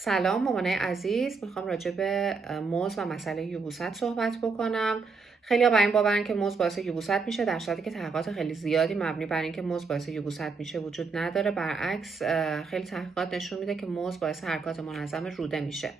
سلام مامانای عزیز. می‌خوام راجع به موز و مسئله یوبوست صحبت بکنم. خیلی ها بر این باورن که موز باعث یوبوست میشه در صورتی که تحقیقات خیلی زیادی مبنی بر اینکه موز باعث یوبوست میشه وجود نداره. برعکس خیلی تحقیقات نشون میده که موز باعث حرکات منظم روده میشه.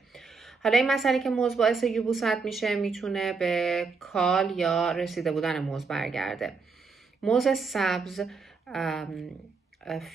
حالا این مسئله که موز باعث یوبوست میشه می‌تونه به کال یا رسیده بودن موز برگرده. موز سبز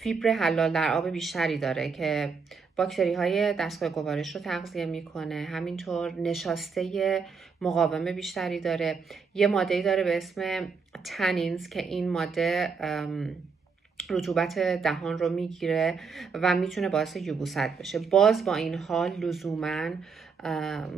فیبر حلال در آب بیشتری داره که باکتری های دستگاه گوارش رو تغذیه می‌کنه. همینطور نشاسته مقاومه بیشتری داره. یه ماده داره به اسم تنینز که این ماده رطوبت دهان رو می‌گیره و می‌تونه باعث یوبوست بشه. باز با این حال لزوما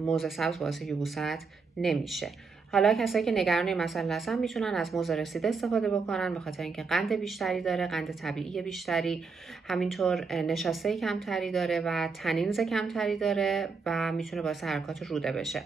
موز سبز باعث یوبوست نمیشه. حالا کسایی که نگران این مسئله هستن می‌تونن از موز رسیده استفاده بکنن به خاطر اینکه قند بیشتری داره قند طبیعی بیشتری. همینطور نشاسته کمتری داره و تنینز کمتری داره و می‌تونه باعث حرکات روده بشه.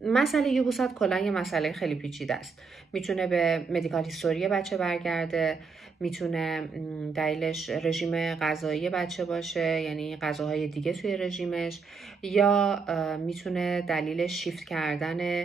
مسئله یوبوست کلا یه مسئله خیلی پیچیده است. می‌تونه به مدیکال هیستوری بچه برگرده می‌تونه دلیلش رژیم غذایی بچه باشه یعنی غذاهای دیگه توی رژیمش یا می‌تونه دلیل شیفت کردن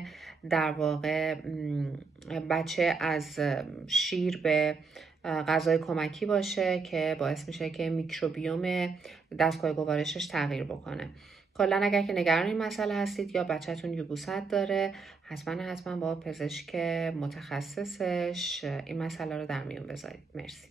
در واقع بچه از شیر به غذای کمکی باشه که باعث میشه که میکروبیوم دستگاه گوارشش تغییر بکنه. کلا اگر که نگران این مسئله هستید یا بچهتون یوبوست داره حتما حتما با پزشک متخصصش این مسئله رو در میون بذارید. مرسی.